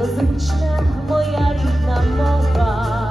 Лозучна моя рідна мова,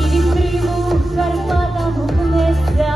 і відкриву Карпатам гукнеться,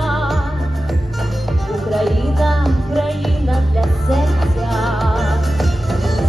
Україна, країна для серця,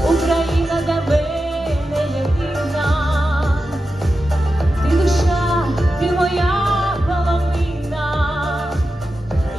Україна для мене є єдина, ти душа, ти моя половина,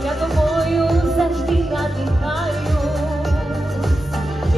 я тобою завжди надихаю,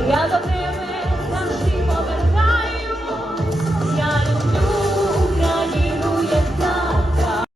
я до тебе.